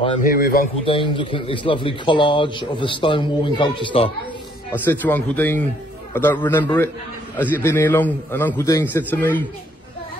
I am here with Uncle Dean looking at this lovely collage of the stone wall in Colchester. I said to Uncle Dean, I don't remember it. Has it been here long? And Uncle Dean said to me,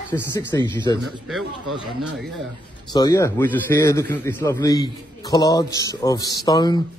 since the 60s, you said. It was built, as as I know, yeah. So yeah, we're just here looking at this lovely collage of stone,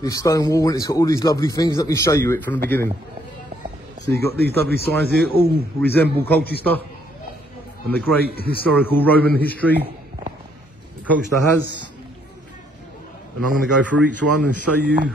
this stone wall, and it's got all these lovely things. Let me show you it from the beginning. So you've got these lovely signs here, all resemble Colchester and the great historical Roman history that Colchester has. And I'm going to go through each one and show you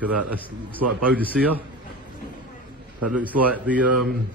Look at that, that looks like Boadicea. That looks like the um,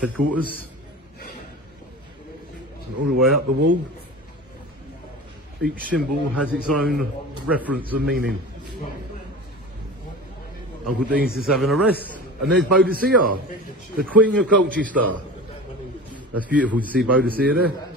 headquarters. And all the way up the wall. Each symbol has its own reference and meaning. Uncle Dean's just having a rest. And there's Boadicea, the Queen of Colchester. That's beautiful to see Boadicea there.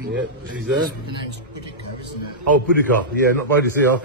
Yeah, she's there. Oh, Boudica. Yeah, not Boadicea.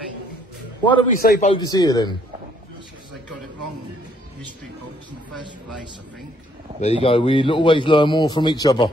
Why do we say Boadicea then? Because they got it wrong. History books in the first place, I think. There you go. We always learn more from each other.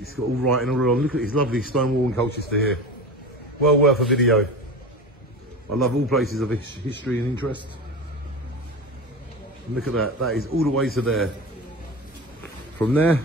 It's got all writing all along. Look at this lovely stone wall in Colchester here. Well worth a video. I love all places of his- history and interest. And look at that. That is all the way to there. From there,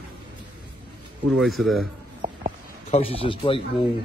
all the way to there. Colchester's great wall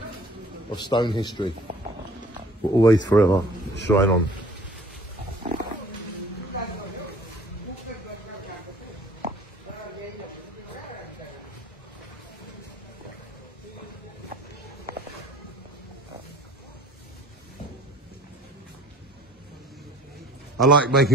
of stone history. Will always forever shine on. I like making